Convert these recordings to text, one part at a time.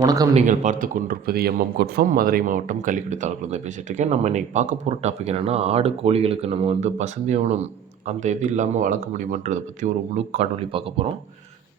வணக்கம். நீங்கள் பார்த்து கொண்டிருப்பது எம்எம் குட்ஃபம் மதுரை மாவட்டம் கள்ளிக்குடி தாலுக்கிலேருந்து பேசிகிட்டு இருக்கேன். நம்ம இன்றைக்கி பார்க்க போகிற டாபிக் என்னென்னா ஆடு கோழிகளுக்கு நம்ம வந்து பசந்தியவனம் அந்த இது இல்லாமல் வளர்க்க முடியுமன்றதை பற்றி ஒரு முழு காணொலி பார்க்க போகிறோம்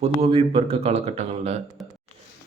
பொதுவாகவே இப்போ இருக்க காலகட்டங்களில்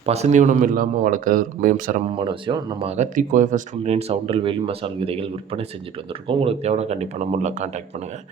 பசுந்தீவனம் இல்லாமல் வளர்க்குறது ரொம்பவும் சிரமமான விஷயம். நம்ம அகத்தி கோயஃபஸ் உண்டியன் சவுண்டல் வேலி மசால் விதைகள் விற்பனை செஞ்சுட்டு வந்துருக்கோம். உங்களுக்கு தேவையான கண்டிப்பாக நம்மளில் கான்டாக்ட் பண்ணுங்கள்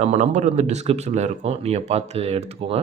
நம்ம நம்பர் வந்து டிஸ்கிரிப்ஷனில் இருக்கும். நீங்கள் பார்த்து எடுத்துக்கோங்க.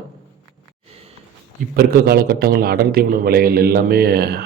இப்போ இருக்க காலகட்டங்களில் அடர் தீவன விலைகள் எல்லாமே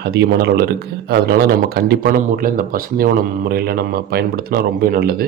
அதிகமான அளவில் இருக்குது அதனால் நம்ம கண்டிப்பான முறையில் இந்த பசுந்தீவன முறையில் நம்ம பயன்படுத்தினா ரொம்பவே நல்லது.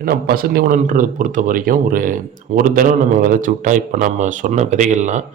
ஏன்னா பசுந்தீவனன்றது பொறுத்த வரைக்கும் ஒரு ஒரு தடவை நம்ம விதைச்சி விட்டால் இப்போ நம்ம சொன்ன விதைகள்லாம்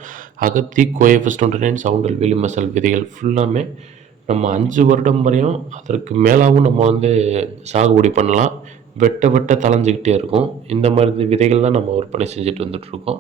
அகத்தி கோயஃபஸ் டுவெண்ட்டி நைன் சவுண்டல் வெளி மசால் விதைகள் ஃபுல்லாமே நம்ம அஞ்சு வருடம் வரையும் அதற்கு மேலாகவும் நம்ம வந்து சாகுபடி பண்ணலாம். வெட்ட வெட்ட தளைஞ்சிக்கிட்டே இருக்கும். இந்த மாதிரி விதைகள் தான் நம்ம விற்பனை செஞ்சுட்டு வந்துட்டுருக்கோம்.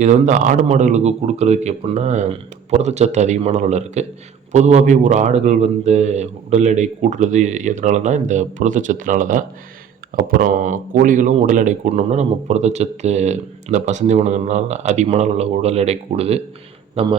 இது வந்து ஆடு மாடுகளுக்கு கொடுக்குறதுக்கு எப்படின்னா புரதச்சத்து அதிகமான அளவில் இருக்குது பொதுவாகவே ஒரு ஆடுகள் வந்து உடல் எடை கூடுறது எதனாலனா இந்த புரதச்சத்துனால தான் அப்புறம் கோழிகளும் உடல் எடை கூடணும்னா நம்ம புரதச்சத்து இந்த பசந்தி உணவுனால அதிகமான அளவில் உடல் எடை கூடுது. நம்ம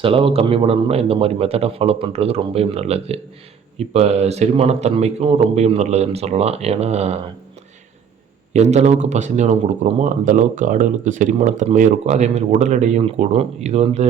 செலவை கம்மி பண்ணணும்னா இந்த மாதிரி மெத்தடை ஃபாலோ பண்ணுறது ரொம்பவும் நல்லது. இப்போ செரிமானத்தன்மைக்கும் ரொம்பவும் நல்லதுன்னு சொல்லலாம். ஏன்னா எந்த அளவுக்கு பசுந்தீவனம் கொடுக்குறோமோ அந்த அளவுக்கு ஆடுகளுக்கு செரிமானத்தன்மையும் இருக்கும். அதேமாரி உடல் எடையும் கூடும். இது வந்து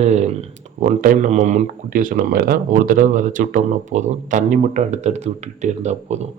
ஒன் டைம் நம்ம முன்கூட்டியே சொன்ன மாதிரி தான் ஒரு தடவை விதைச்சி விட்டோம்னா போதும். தண்ணி மட்டும் அடுத்தடுத்து விட்டுக்கிட்டே இருந்தால் போதும்.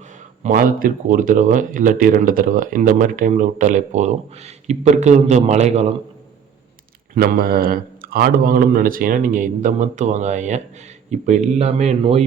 மாதத்திற்கு ஒரு தடவை இல்லாட்டி ரெண்டு தடவை இந்த மாதிரி டைமில் விட்டாலே போதும். இப்போ இருக்கிறது வந்து மழை காலம் நம்ம ஆடு வாங்கணும்னு நினச்சிங்கன்னா நீங்கள் இந்த மந்த்து வாங்காதீங்க. இப்போ எல்லாமே நோய்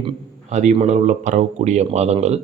அதிகமான அளவில் பரவக்கூடிய மாதங்கள்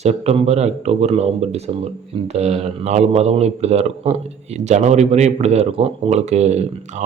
செப்டம்பர் அக்டோபர் நவம்பர் டிசம்பர். இந்த நாலு மாதங்களும் இப்படி தான் இருக்கும். ஜனவரி வரையும் இப்படி தான் இருக்கும். உங்களுக்கு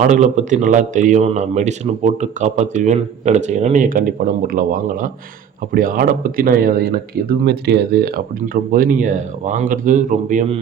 ஆடுகளை பற்றி நல்லா தெரியும். நான் மெடிசன் போட்டு காப்பாற்றிடுவேன்னு நினச்சிங்கன்னா நீங்கள் கண்டிப்பான முறையில் வாங்கலாம். அப்படி ஆடை பற்றி நான் எனக்கு எதுவுமே தெரியாது. அப்படின்ற போது நீங்கள் வாங்குறது ரொம்பவும்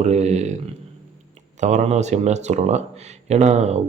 ஒரு தவறான விஷயம்னே சொல்லலாம். ஏன்னா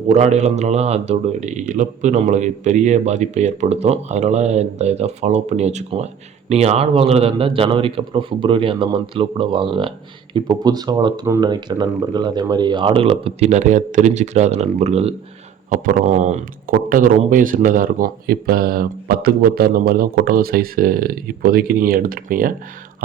ஒரு ஆடு இழந்தனால அதோடைய இழப்பு நம்மளுக்கு பெரிய பாதிப்பை ஏற்படுத்தும். அதனால் இந்த இதை ஃபாலோ பண்ணி வச்சுக்கோங்க. நீங்கள் ஆடு வாங்குறதா இருந்தால் ஜனவரிக்கு அப்புறம் ஃபிப்ரவரி அந்த மந்தில் கூட வாங்குங்க. இப்போ புதுசாக வளர்க்கணும்னு நினைக்கிற நண்பர்கள் அதே மாதிரி ஆடுகளை பற்றி நிறையா தெரிஞ்சுக்கிறாத நண்பர்கள் அப்புறம் கொட்டகை ரொம்ப சின்னதாக இருக்கும். இப்போ பத்துக்கு பத்து அந்த மாதிரி தான் கொட்டகை சைஸு இப்போதைக்கு நீங்கள் எடுத்துருப்பீங்க.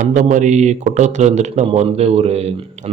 அந்த மாதிரி கொட்டகத்தில் இருந்துட்டு நம்ம வந்து ஒரு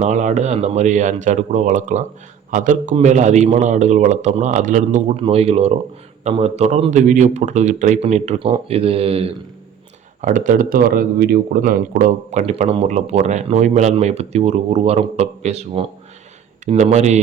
நாலு ஆடு அந்த மாதிரி அஞ்சு ஆடு கூட வளர்க்கலாம். அதற்கும் மேலே அதிகமான ஆடுகள் வளர்த்தோம்னா அதுலேருந்தும் கூட நோய்கள் வரும். நம்ம தொடர்ந்து வீடியோ போடுறதுக்கு ட்ரை பண்ணிகிட்ருக்கோம் இது அடுத்தடுத்து வர்ற வீடியோ கூட நான் கூட கண்டிப்பான முறையில் போடுறேன். நோய் மேலாண்மையை பற்றி ஒரு ஒரு வாரம் கூட பேசுவோம். இந்த மாதிரி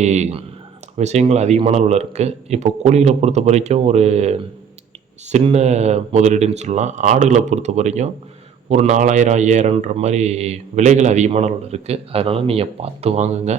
விஷயங்கள் அதிகமான அளவில் இருக்குது இப்போ கோழிகளை பொறுத்த வரைக்கும் ஒரு சின்ன முதலீடுன்னு சொல்லலாம். ஆடுகளை பொறுத்த வரைக்கும் ஒரு நாலாயிரம் ஐயாயிரன்ற மாதிரி விலைகள் அதிகமான அளவில் இருக்குது அதனால் நீங்கள் பார்த்து வாங்குங்க.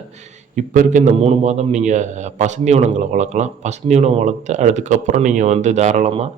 இப்போ இருக்க இந்த மூணு மாதம் நீங்கள் பசுந்தீவனங்களை வளர்க்கலாம். பசுந்தீவனம் வளர்த்து அதுக்கப்புறம் நீங்கள் வந்து தாராளமாக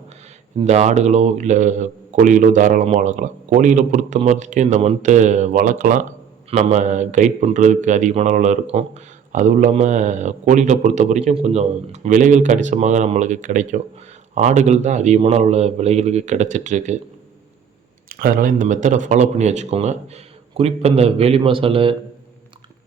இந்த ஆடுகளோ இல்லை கோழிகளோ தாராளமாக வளர்க்கலாம். கோழிகளை பொறுத்த வரைக்கும் இந்த மந்த்து வளர்க்கலாம். நம்ம கைட் பண்ணுறதுக்கு அதிகமான அளவில் இருக்கும். அதுவும் இல்லாமல் கோழிகளை பொறுத்த வரைக்கும் கொஞ்சம் விலைகள் கணிசமாக நம்மளுக்கு கிடைக்கும். ஆடுகள் தான் அதிகமான அளவில் விலைகளுக்கு கிடச்சிட்ருக்கு அதனால் இந்த மெத்தடை ஃபாலோ பண்ணி வச்சுக்கோங்க. குறிப்பாக இந்த வேலி மசாலா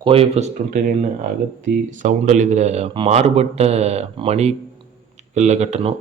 கோஎஃப்எஸ் டுவெண்ட்டி நைன் அகத்தி சவுண்டல் இதில் மாறுபட்ட மணிகளில் கட்டணும்.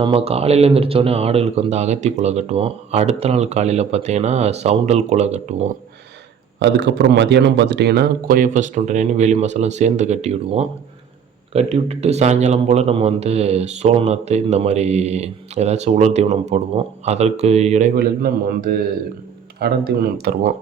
நம்ம காலையில் எழுந்திரிச்சோடனே ஆடுகளுக்கு வந்து அகத்தி குலை கட்டுவோம். அடுத்த நாள் காலையில் பார்த்தீங்கன்னா சவுண்டல் குலை கட்டுவோம். அதுக்கப்புறம் மதியானம் பார்த்துட்டிங்கன்னா கோயை ஃபஸ்ட் நைன் வேலி மசாலாம் சேர்ந்து கட்டி விடுவோம். கட்டி விட்டுட்டு சாயங்காலம் போல் நம்ம வந்து சோழநாத்து இந்த மாதிரி ஏதாச்சும் உலர் தீவனம் போடுவோம். அதற்கு இடைவேளையில் நம்ம வந்து அடம் தீவனம் தருவோம்.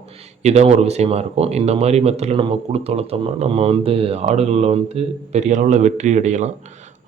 இதுதான் ஒரு விஷயமா இருக்கும். இந்த மாதிரி மெத்தடில் நம்ம கொடுத்து வளர்த்தோம்னா நம்ம வந்து ஆடுகளில் வந்து பெரிய அளவில் வெற்றி அடையலாம்.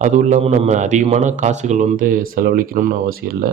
அதுவும் இல்லாமல் நம்ம அதிகமான காசுகள் வந்து செலவழிக்கணும்னு அவசியம் இல்லை.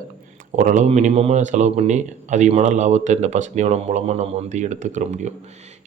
ஓரளவு மினிமமாக செலவு பண்ணி அதிகமான லாபத்தை இந்த பசுந்தீவனம் மூலமாக நம்ம வந்து எடுத்துக்கிற முடியும்.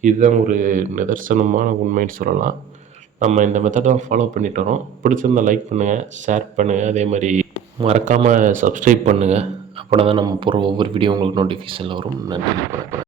இதுதான் ஒரு நிதர்சனமான உண்மைன்னு சொல்லலாம். நம்ம இந்த மெத்தடை ஃபாலோ பண்ணிட்டு வரோம். பிடிச்சிருந்தால் லைக் பண்ணுங்கள் ஷேர் பண்ணுங்கள் அதே மாதிரி மறக்காமல் சப்ஸ்கிரைப் பண்ணுங்கள் அப்படின்னா தான் நம்ம போகிற ஒவ்வொரு வீடியோ உங்களுக்கு நோட்டிஃபிகேஷனில் வரும். நன்றி